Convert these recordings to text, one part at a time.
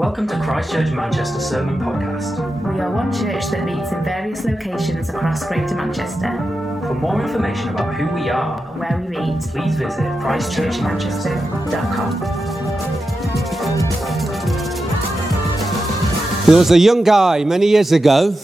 Welcome to Christchurch Manchester Sermon Podcast. We are one church that meets in various locations across Greater Manchester. For more information about who we are, and Where we meet, please visit christchurchmanchester.com. There was a young guy many years ago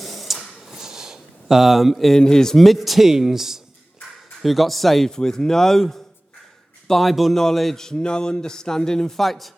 um, in his mid teens who got saved with no Bible knowledge, no understanding. In fact,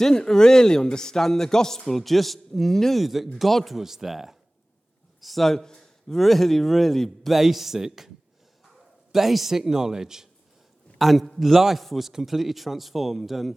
didn't really understand the gospel, just knew that God was there. So, really, really basic, basic knowledge. And life was completely transformed. And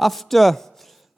after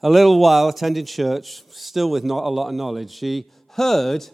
a little while attending church, still with not a lot of knowledge, he heard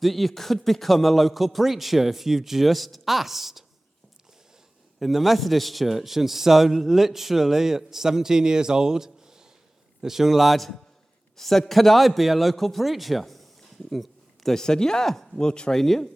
that you could become a local preacher if you just asked in the Methodist church. And so, literally, at 17 years old, this young lad said, Could I be a local preacher? And they said, Yeah, we'll train you.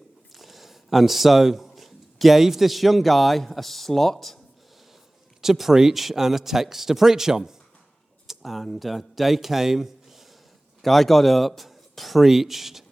And so, gave this young guy a slot to preach and a text to preach on. And uh, day came, guy got up, preached,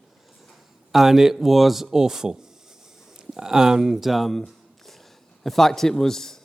and it was awful. And um, in fact, it was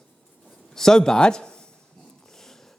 so bad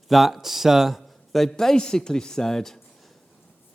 that uh, they basically said,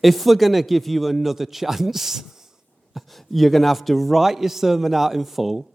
if we're going to give you another chance, you're going to have to write your sermon out in full.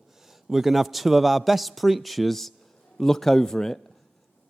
We're going to have two of our best preachers look over it,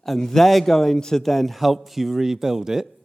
and they're going to then help you rebuild it.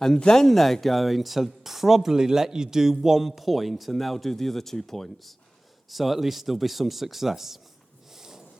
And then they're going to probably let you do one point, and they'll do the other two points. So at least there'll be some success.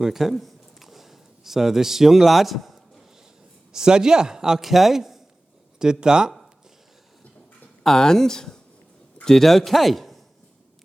Okay? So this young lad said, Yeah, okay, did that, and did okay.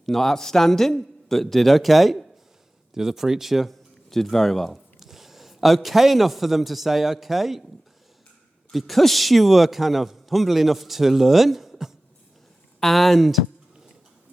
Not outstanding, but did okay. The other preacher did very well. Okay enough for them to say, Okay, because you were kind of humble enough to learn and,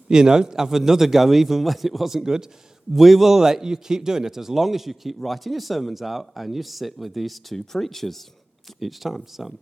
you know, have another go even when it wasn't good, we will let you keep doing it as long as you keep writing your sermons out and you sit with these two preachers each time. So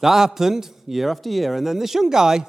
that happened year after year. And then this young guy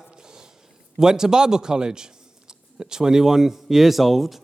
went to Bible college at 21 years old.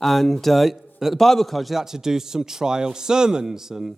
And uh, at the Bible college, they had to do some trial sermons. And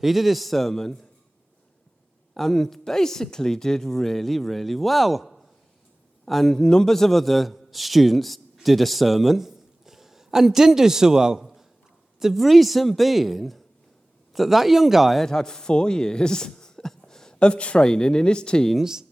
he did his sermon and basically did really, really well. And numbers of other students did a sermon and didn't do so well. The reason being that that young guy had had four years of training in his teens,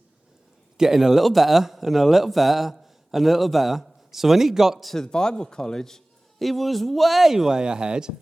getting a little better and a little better and a little better. So when he got to the Bible college, he was way, way ahead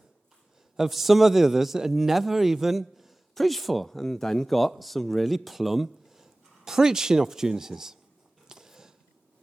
of some of the others that had never even preached for, and then got some really plum preaching opportunities.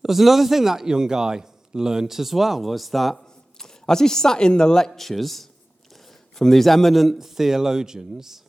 There was another thing that young guy learnt as well was that as he sat in the lectures from these eminent theologians,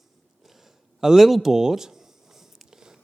a little bored,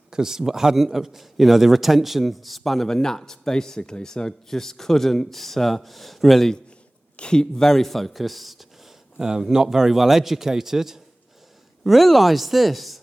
because hadn't, you know, the retention span of a gnat, basically, so just couldn't uh, really keep very focused, um, not very well educated, realized this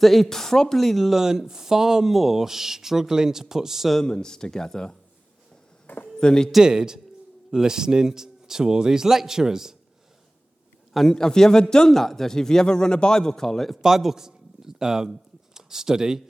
that he probably learnt far more struggling to put sermons together than he did listening to all these lecturers. And have you ever done that? That have you ever run a Bible college, Bible um, study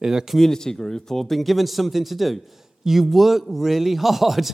in a community group or been given something to do? You work really hard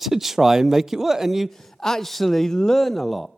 to try and make it work, and you actually learn a lot.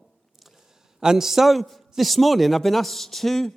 And so this morning I've been asked to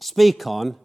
speak on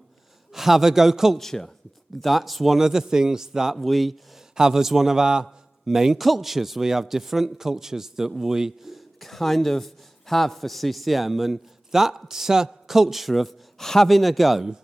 have a go culture. That's one of the things that we have as one of our main cultures. We have different cultures that we kind of have for CCM, and that uh, culture of having a go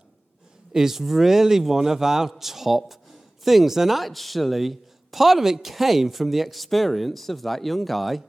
is really one of our top things. And actually, part of it came from the experience of that young guy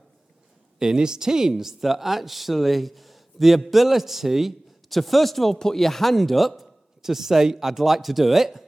in his teens, that actually the ability to, first of all, put your hand up to say, I'd like to do it.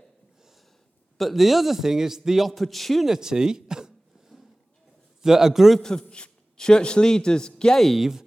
But the other thing is the opportunity that a group of church leaders gave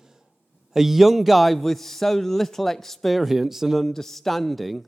a young guy with so little experience and understanding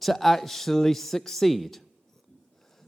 to actually succeed.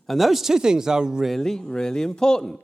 And those two things are really, really important.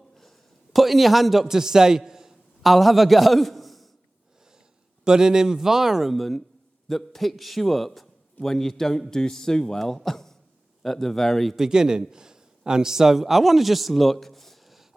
Putting your hand up to say, I'll have a go, but an environment that picks you up when you don't do so well at the very beginning. And so I want to just look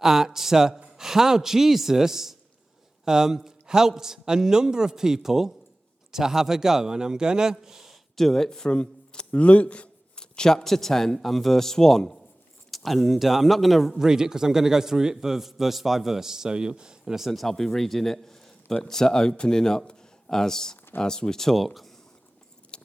at uh, how Jesus um, helped a number of people to have a go. And I'm going to do it from Luke chapter 10 and verse 1. And uh, I'm not going to read it because I'm going to go through it verse, by verse. So, you, in a sense, I'll be reading it, but uh, opening up as, as we talk.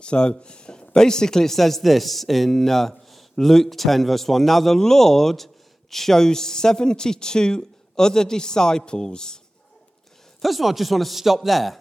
So, basically, it says this in uh, Luke 10, verse 1. Now, the Lord chose 72 other disciples. First of all, I just want to stop there.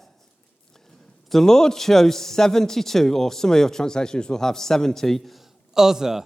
The Lord chose 72, or some of your translations will have 70 other.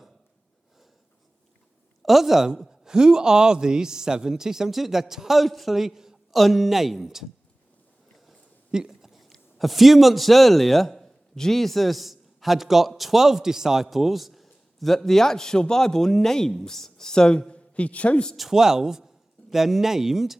Other. Who are these 70? 72? They're totally unnamed. A few months earlier, Jesus had got 12 disciples that the actual Bible names. So he chose 12, they're named,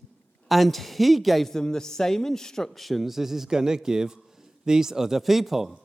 and he gave them the same instructions as he's going to give these other people.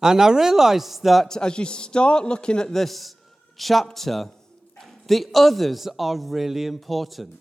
And I realized that as you start looking at this chapter, the others are really important.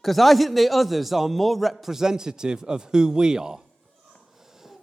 Because I think the others are more representative of who we are.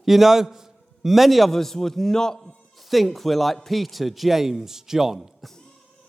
You know, many of us would not think we're like Peter, James, John,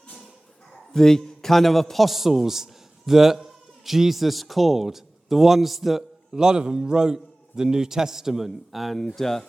the kind of apostles that Jesus called, the ones that a lot of them wrote the New Testament and uh,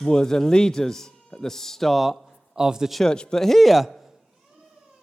were the leaders at the start of the church. But here,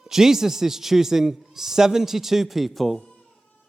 Jesus is choosing 72 people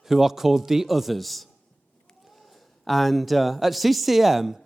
who are called the others. And uh, at CCM,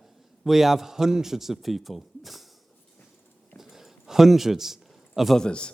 we have hundreds of people hundreds of others.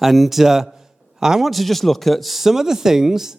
And uh, I want to just look at some of the things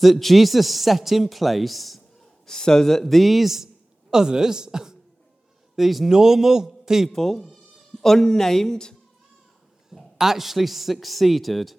that Jesus set in place so that these others, these normal people, unnamed, actually succeeded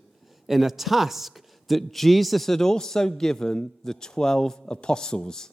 in a task that Jesus had also given the 12 apostles.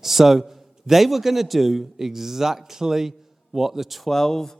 So they were going to do exactly what the 12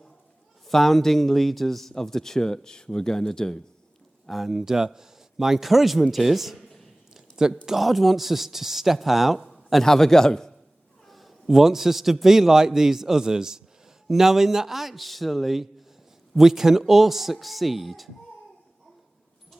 founding leaders of the church were going to do. And uh, my encouragement is that God wants us to step out and have a go, wants us to be like these others, knowing that actually we can all succeed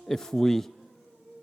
if we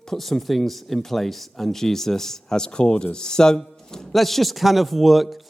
put some things in place and Jesus has called us. So let's just kind of work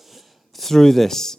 through this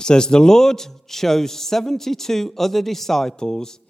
says, The Lord chose 72 other disciples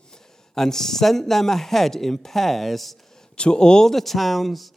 and sent them ahead in pairs to all the towns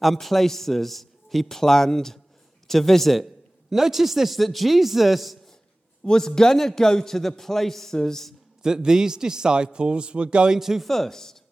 and places he planned to visit. Notice this that Jesus was going to go to the places that these disciples were going to first.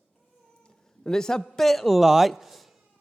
And it's a bit like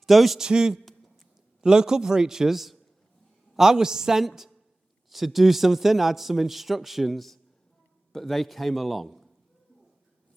those two local preachers. I was sent to do something, I had some instructions, but they came along.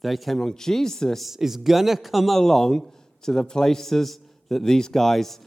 They came along. Jesus is going to come along to the places that these guys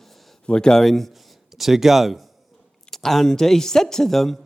were going to go. And uh, he said to them,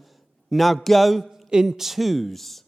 Now go in twos.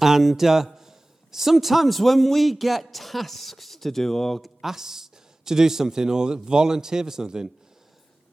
And uh, sometimes when we get tasks to do or asked to do something or volunteer for something,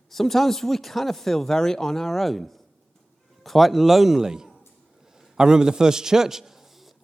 sometimes we kind of feel very on our own quite lonely. I remember the first church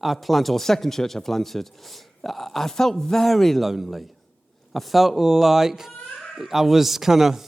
I planted, or second church I planted, I felt very lonely. I felt like I was kind of,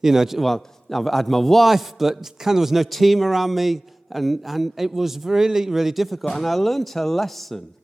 you know, well, I had my wife, but kind of was no team around me, and, and it was really, really difficult. And I learned a lesson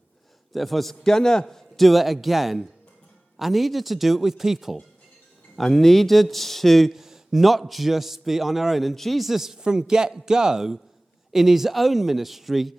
that if I was going to do it again, I needed to do it with people. I needed to not just be on our own. And Jesus, from get go, in his own ministry,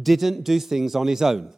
didn't do things on his own.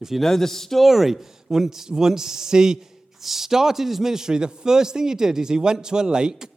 If you know the story, once, he started his ministry, the first thing he did is he went to a lake,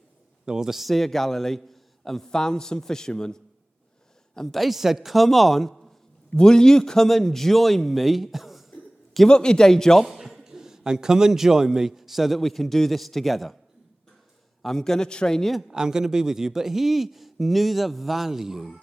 or the Sea of Galilee, and found some fishermen. And they said, Come on, will you come and join me? Give up your day job and come and join me so that we can do this together. I'm going to train you, I'm going to be with you. But he knew the value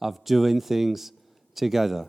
of doing things together.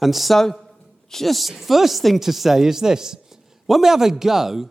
And so, just first thing to say is this when we have a go,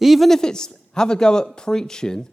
even if it's have a go at preaching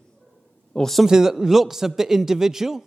or something that looks a bit individual,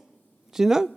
do you know?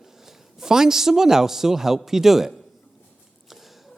Find someone else who'll help you do it.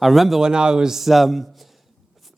I remember when I was um,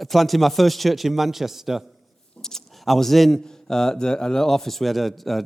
planting my first church in Manchester, I was in uh, the, a little office. We had a, a,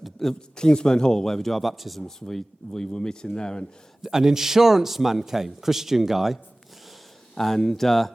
Kingsburn Hall where we do our baptisms. We, we were meeting there, and an insurance man came, Christian guy, and uh,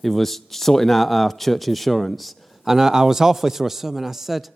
he was sorting out our church insurance. And I, I, was halfway through a sermon. I said,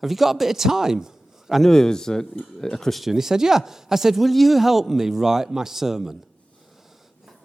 Have you got a bit of time? I knew he was a, a Christian. He said, Yeah. I said, Will you help me write my sermon?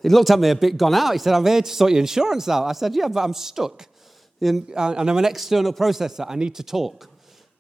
He looked at me a bit gone out. He said, I'm here to sort your insurance out. I said, Yeah, but I'm stuck. And I'm an external processor. I need to talk.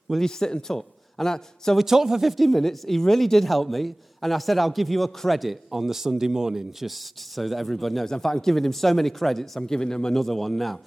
Will you sit and talk? And I, so we talked for 15 minutes. He really did help me. And I said, I'll give you a credit on the Sunday morning, just so that everybody knows. In fact, I'm giving him so many credits, I'm giving him another one now.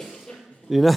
you know?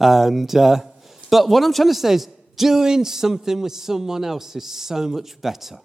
And, uh, but what I'm trying to say is, doing something with someone else is so much better.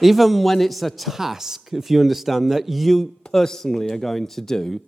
Even when it's a task, if you understand that you personally are going to do,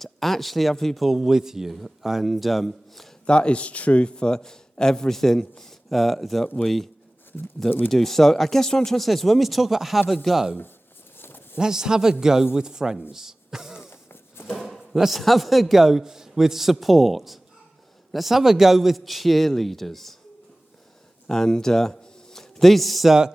to actually have people with you. And um, that is true for everything uh, that we that we do. So I guess what I'm trying to say is when we talk about have a go, let's have a go with friends. let's have a go with support. Let's have a go with cheerleaders. And uh, this uh,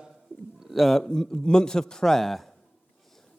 uh, month of prayer,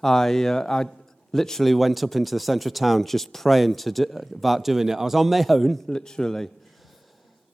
I, uh, I literally went up into the centre of town just praying do, about doing it. I was on my own, literally.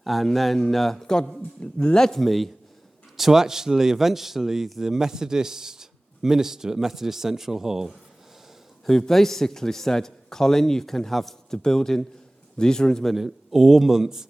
And then uh, God led me to actually, eventually, the Methodist minister at Methodist Central Hall, who basically said, Colin, you can have the building, these rooms minute, all month.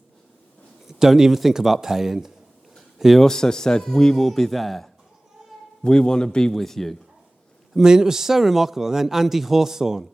Don't even think about paying. He also said, We will be there. We want to be with you. I mean, it was so remarkable. And then Andy Hawthorne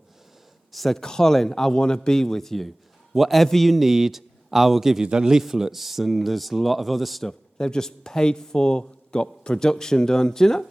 said, Colin, I want to be with you. Whatever you need, I will give you. The leaflets, and there's a lot of other stuff. They've just paid for, got production done. Do you know?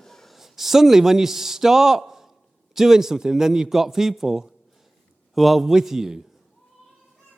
Suddenly, when you start doing something, then you've got people who are with you.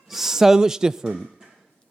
So much different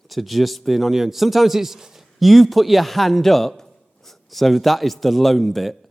to just being on your own. Sometimes it's you put your hand up, so that is the lone bit,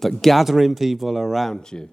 but gathering people around you,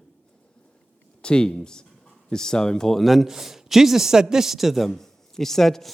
teams, is so important. And Jesus said this to them. He said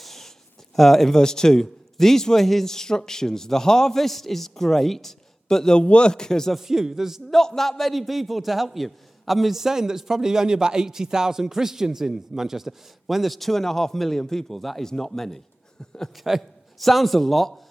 uh, in verse 2 these were his instructions. The harvest is great, but the workers are few. There's not that many people to help you. I've been saying there's probably only about 80,000 Christians in Manchester. When there's two and a half million people, that is not many. okay? Sounds a lot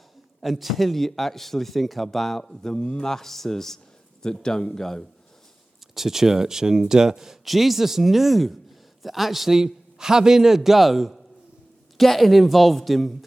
until you actually think about the masses that don't go to church. And uh, Jesus knew that actually having a go, getting involved in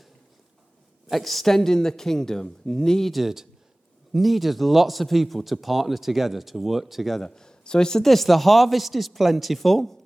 extending the kingdom needed, needed lots of people to partner together, to work together. So he said this the harvest is plentiful,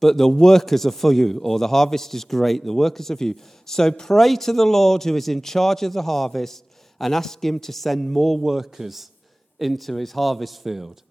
but the workers are you, or the harvest is great, the workers are you. So pray to the Lord who is in charge of the harvest and ask him to send more workers into his harvest field.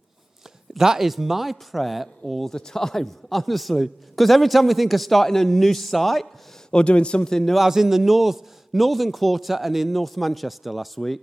That is my prayer all the time, honestly. Because every time we think of starting a new site or doing something new, I was in the north Northern Quarter and in North Manchester last week,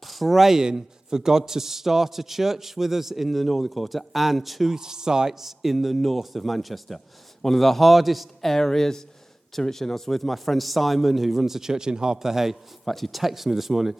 praying for God to start a church with us in the Northern Quarter and two sites in the north of Manchester. One of the hardest areas to reach. And I was with my friend Simon, who runs a church in Harpurhey. He texted me this morning,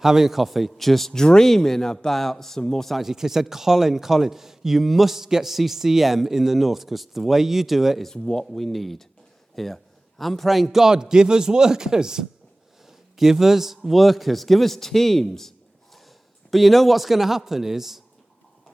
having a coffee, just dreaming about some more sites. He said, Colin, Colin, you must get CCM in the north because the way you do it is what we need here. I'm praying, God, give us workers. Give us workers. Give us teams. But you know what's going to happen is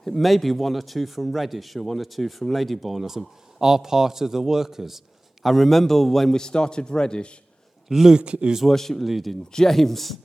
maybe one or two from Reddish or one or two from Ladybarn or some, are part of the workers. I remember when we started Reddish, Luke, who's worship leading, James,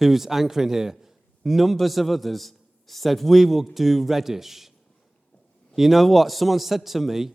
who's anchoring here, numbers of others said, We will do Reddish. You know what? Someone said to me,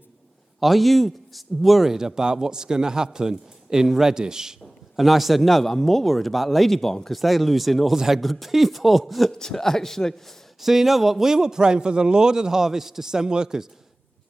Are you worried about what's going to happen in Reddish? And I said, No, I'm more worried about Ladybarn because they're losing all their good people to actually. So, you know what? We were praying for the Lord of the harvest to send workers.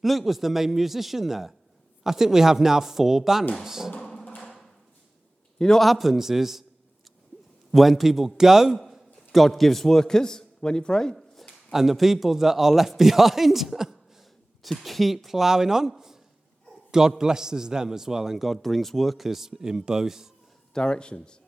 Luke was the main musician there. I think we have now four bands. You know what happens is when people go, God gives workers when you pray, and the people that are left behind to keep ploughing on, God blesses them as well, and God brings workers in both directions.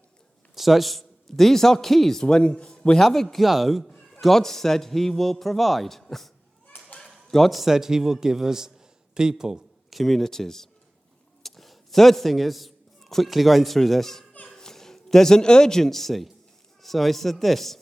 So these are keys. When we have a go, God said He will provide. God said He will give us people, communities. Third thing is, quickly going through this, there's an urgency. So He said this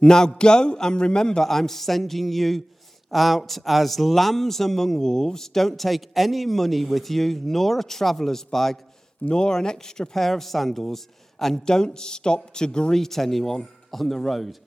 Now go and remember, I'm sending you out as lambs among wolves. Don't take any money with you, nor a traveler's bag nor an extra pair of sandals, and don't stop to greet anyone on the road.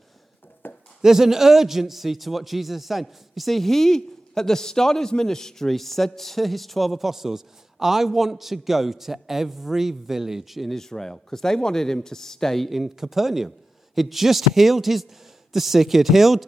There's an urgency to what Jesus is saying. You see, he, at the start of his ministry, said to his 12 apostles, I want to go to every village in Israel, because they wanted him to stay in Capernaum. He'd just healed his, the sick, he'd healed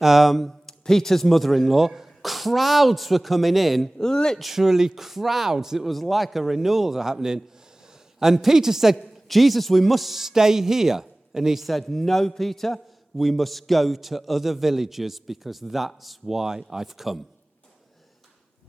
um, Peter's mother in law, Crowds were coming in, literally crowds. It was like a renewal was happening. And Peter said, Jesus, we must stay here. And he said, No, Peter, we must go to other villages because that's why I've come.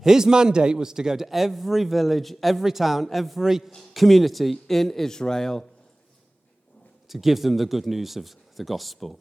His mandate was to go to every village, every town, every community in Israel to give them the good news of the gospel.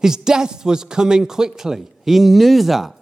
His death was coming quickly. He knew that.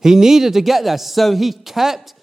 He needed to get there. So he kept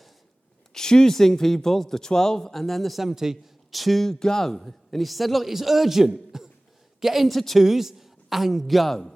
choosing people, the 12 and then the 70, to go. And he said, Look, it's urgent. Get into twos and go.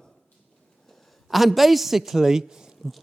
And basically,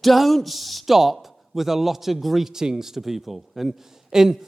don't stop with a lot of greetings to people. And in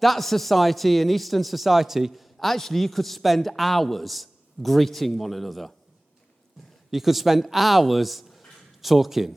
that society, in Eastern society, actually, you could spend hours greeting one another. You could spend hours talking.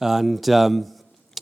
And, um,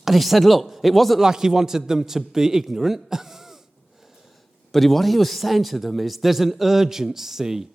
and he said, Look, it wasn't like he wanted them to be ignorant, but what he was saying to them is there's an urgency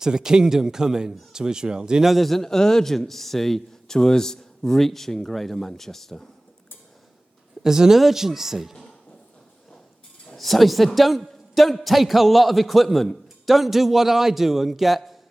to the kingdom coming to Israel. Do you know there's an urgency to us reaching Greater Manchester? There's an urgency. So he said, don't, don't take a lot of equipment. Don't do what I do and get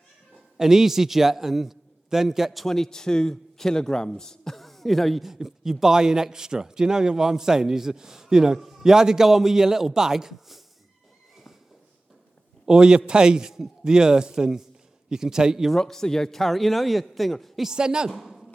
an easyJet and then get 22 kilograms. you know, you, you, buy in extra. Do you know what I'm saying? You, you know, you either go on with your little bag or you pay the earth and you can take your rocks, your carry, you know, your thing. He said, no,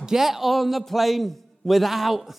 get on the plane without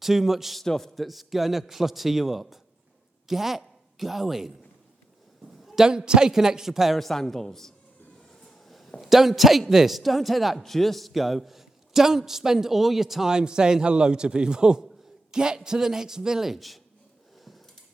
too much stuff that's going to clutter you up. Get going. Don't take an extra pair of sandals. Don't take this, don't take that, just go. Don't spend all your time saying hello to people. Get to the next village.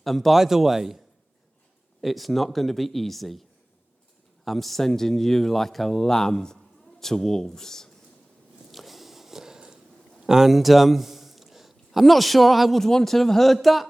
And by the way, it's not going to be easy. I'm sending you like a lamb to wolves. And um, I'm not sure I would want to have heard that.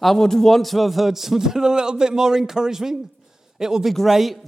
I would want to have heard something a little bit more encouraging. It will be great.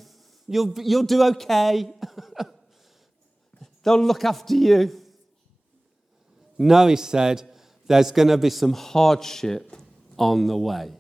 You'll, you'll do okay. They'll look after you. No, he said, there's going to be some hardship on the way.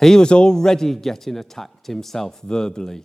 He was already getting attacked himself verbally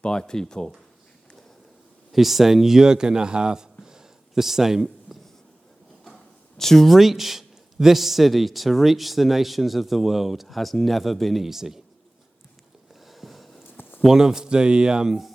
by people. He's saying, You're going to have the same. To reach this city, to reach the nations of the world, has never been easy. One of the um,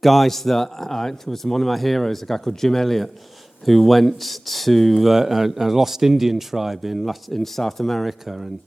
guys that uh, was one of my heroes, a guy called Jim Elliot, who went to uh, a, a, lost Indian tribe in, in South America and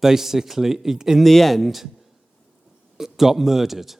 basically, in the end, got murdered.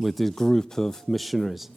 with the group of missionaries.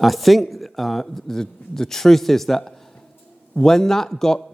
I think uh, the, the truth is that when that got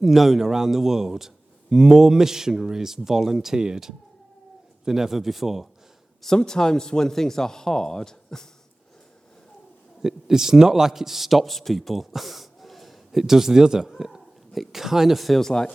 known around the world, more missionaries volunteered than ever before. Sometimes when things are hard, it's not like it stops people, it does the other. It kind of feels like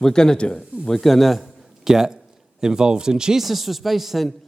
we're going to do it, we're going to get involved. And Jesus was basically saying,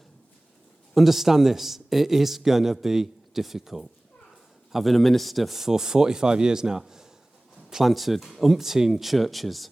understand this, it is going to be difficult. I've been a minister for 45 years now, planted umpteen churches,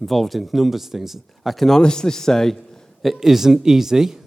involved in numbers of things. I can honestly say it isn't easy,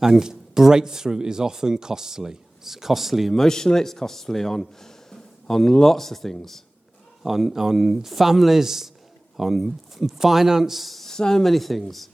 and breakthrough is often costly. It's costly emotionally, it's costly on, on lots of things, on, on families, on finance, so many things.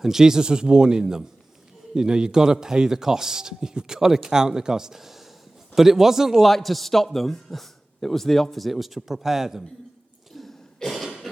And Jesus was warning them. You know, you've got to pay the cost. You've got to count the cost. But it wasn't like to stop them, it was the opposite. It was to prepare them.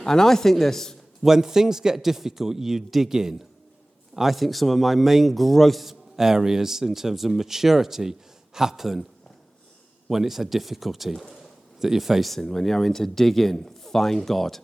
And I think this when things get difficult, you dig in. I think some of my main growth areas in terms of maturity happen when it's a difficulty that you're facing, when you're having to dig in, find God,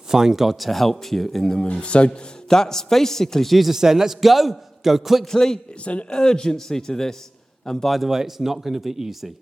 find God to help you in the move. So that's basically Jesus saying, let's go, go quickly. It's an urgency to this. And by the way, it's not going to be easy.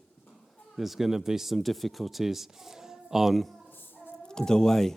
There's going to be some difficulties on the way.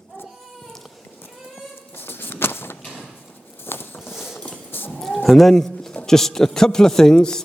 And then just a couple of things,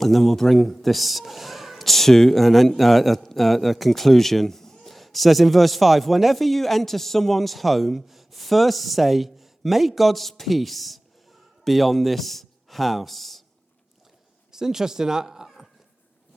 and then we'll bring this to an, uh, a, a conclusion. It says in verse 5 Whenever you enter someone's home, first say, May God's peace be on this house. It's interesting. I,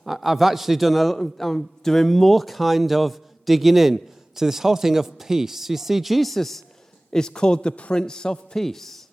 have actually done a, I'm doing more kind of digging in to this whole thing of peace. You see, Jesus is called the Prince of Peace.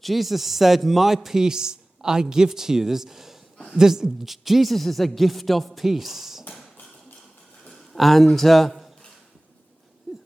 Jesus said, My peace I give to you. There's, there's, Jesus is a gift of peace. And uh,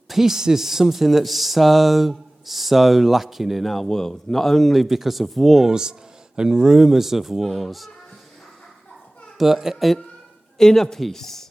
peace is something that's so so lacking in our world, not only because of wars and rumors of wars, but inner peace.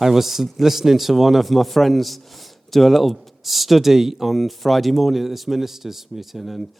I was listening to one of my friends do a little study on Friday morning at this ministers' meeting, and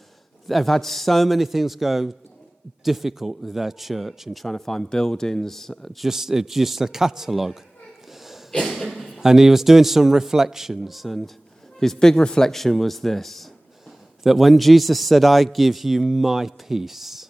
they've had so many things go difficult with their church in trying to find buildings, just, just a catalogue. And he was doing some reflections, and his big reflection was this that when Jesus said, I give you my peace,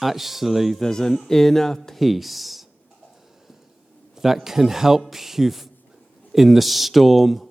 actually, there's an inner peace that can help you in the storm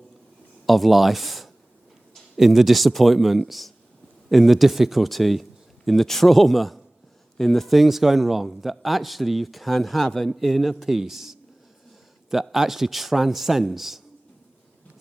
of life, in the disappointments, in the difficulty, in the trauma, in the things going wrong, that actually you can have an inner peace that actually transcends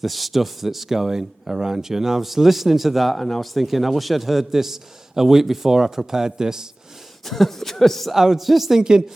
the stuff that's going around you. And I was listening to that and I was thinking, I wish I'd heard this a week before I prepared this. because I was just thinking,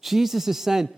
Jesus is saying,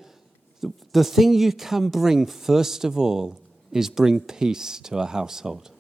the thing you can bring, first of all, is bring peace to a household.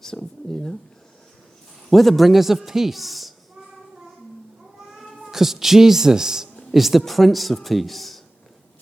So, you know, we're the bringers of peace. Because Jesus is the Prince of Peace,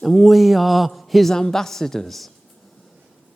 and we are his ambassadors.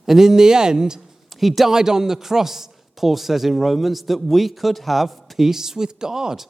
And in the end, he died on the cross, Paul says in Romans, that we could have peace with God.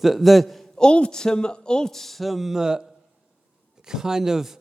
The, the ultimate, ultimate kind of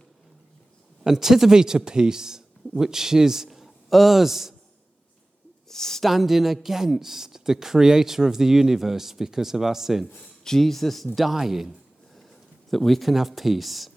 antipathy to peace, which is us standing against the creator of the universe because of our sin. Jesus dying that we can have peace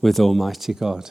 with Almighty God.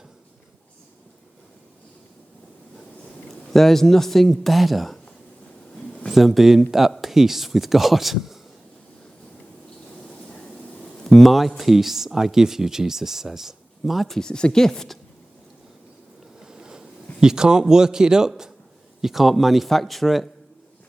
There is nothing better than being at peace with God. My peace I give you, Jesus says. My peace. It's a gift. You can't work it up, you can't manufacture it.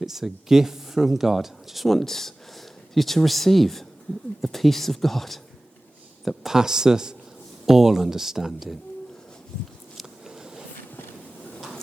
It's a gift from God. I just want you to receive the peace of God that passeth all understanding.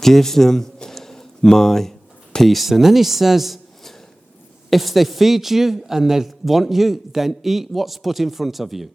Give them my peace. And then he says, if they feed you and they want you, then eat what's put in front of you.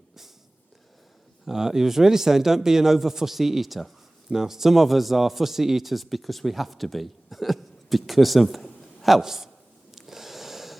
Uh, he was really saying, don't be an over fussy eater. Now, some of us are fussy eaters because we have to be, because of health.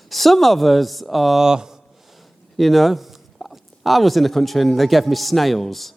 Some of us are, you know, I was in a country and they gave me snails.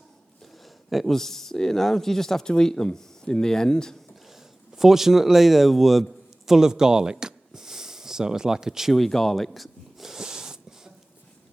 It was, you know, you just have to eat them in the end. Fortunately, they were full of garlic. So it was like a chewy garlic.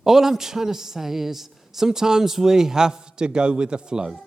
All I'm trying to say is sometimes we have to go with the flow.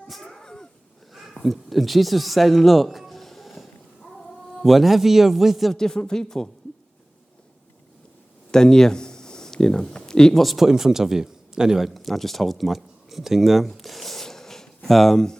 And, and Jesus said, Look, whenever you're with the different people, then you, you know, eat what's put in front of you. Anyway, I just hold my thing there. Um,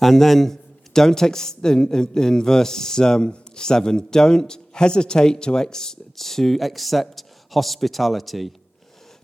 and then don't, ex- in, in, in verse um, 7, don't hesitate to, ex- to accept hospitality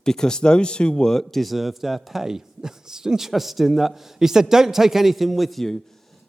because those who work deserve their pay. it's interesting that he said, Don't take anything with you.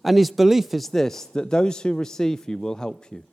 And his belief is this that those who receive you will help you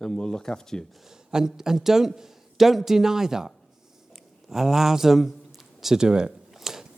and will look after you. And, and don't, don't deny that. Allow them to do it.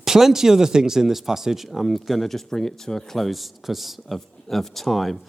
Plenty of other things in this passage. I'm going to just bring it to a close because of, of time.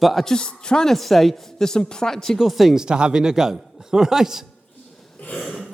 But I'm just trying to say there's some practical things to having a go, all right?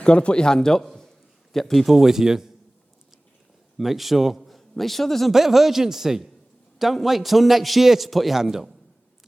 Got to put your hand up get people with you. Make sure, make sure there's a bit of urgency. Don't wait till next year to put your hand up.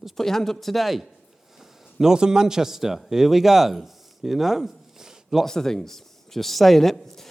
Let's put your hand up today. Northern Manchester, here we go. You know, lots of things. Just saying it.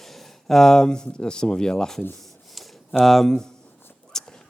Um, some of you are laughing. Um,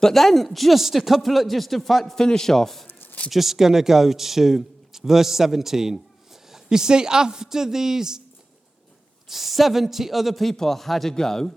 but then, just a couple of, just to finish off, I'm just going to go to verse 17. You see, after these 70 other people had a go.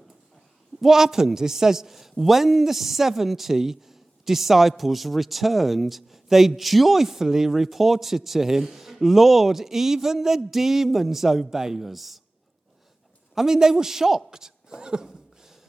What happened? It says, when the 70 disciples returned, they joyfully reported to him, Lord, even the demons obey us. I mean, they were shocked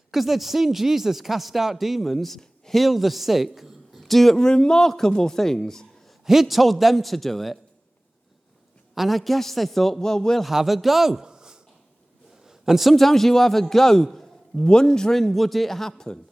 because they'd seen Jesus cast out demons, heal the sick, do remarkable things. He'd told them to do it. And I guess they thought, well, we'll have a go. And sometimes you have a go wondering, would it happen?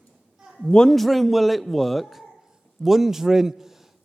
Wondering, will it work? Wondering,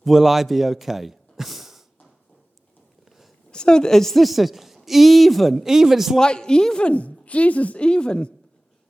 will I be okay? so it's this, even, even, it's like even, Jesus, even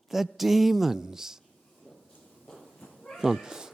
the demons.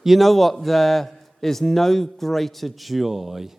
You know what? There is no greater joy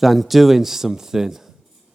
than doing something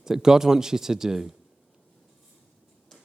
that God wants you to do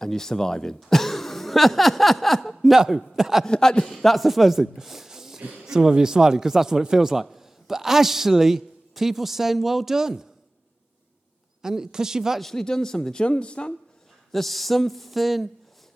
and you're surviving. no, that's the first thing. Some of you are smiling because that's what it feels like. But actually, people saying, well done. And because you've actually done something. Do you understand? There's something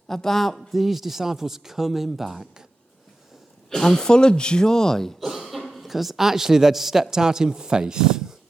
about these disciples coming back and full of joy because actually they'd stepped out in faith,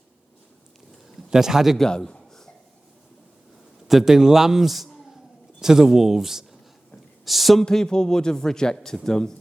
they'd had a go, They'd been lambs to the wolves. Some people would have rejected them.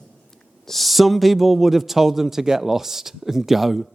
Some people would have told them to get lost and go.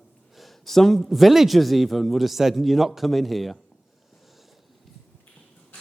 Some villagers even would have said, You're not coming here.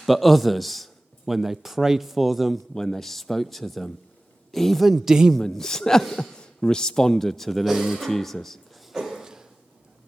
But others, when they prayed for them, when they spoke to them, even demons responded to the name of Jesus.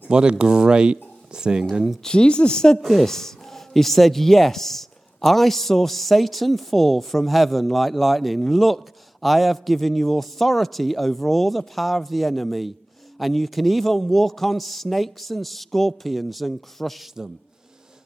What a great thing. And Jesus said this He said, Yes, I saw Satan fall from heaven like lightning. Look, I have given you authority over all the power of the enemy, and you can even walk on snakes and scorpions and crush them.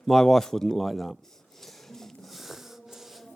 My wife wouldn't like that.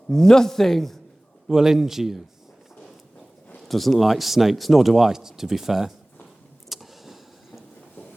Nothing will injure you. Doesn't like snakes, nor do I, to be fair.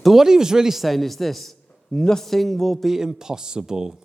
But what he was really saying is this nothing will be impossible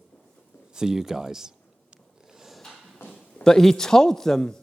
for you guys. But he told them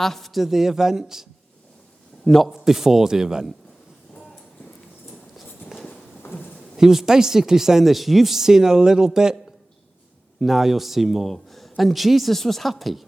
after the event, not before the event. He was basically saying this you've seen a little bit, now you'll see more. And Jesus was happy.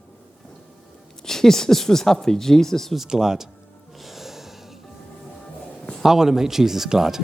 Jesus was happy. Jesus was glad. I want to make Jesus glad.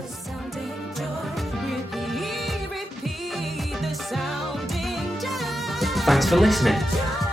Thanks for listening.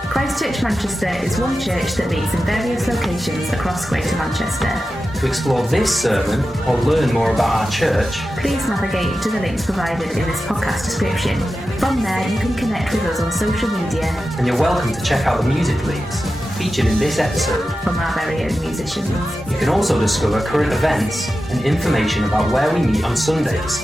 Christchurch Manchester is one church that meets in various locations across Greater Manchester. To explore this sermon or learn more about our church, please navigate to the links provided in this podcast description. From there, you can connect with us on social media. And you're welcome to check out the music links featured in this episode. from our very own musicians You can also discover current events and information about where we meet on Sundays.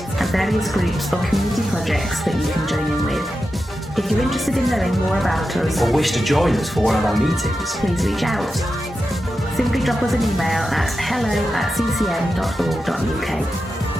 and various groups or community projects that you can join in with. If you're interested in knowing more about us, or wish to join us for one of our meetings. please reach out. Simply drop us an email at hello at ccm.org.uk.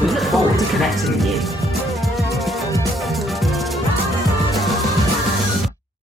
We look forward to connecting with you.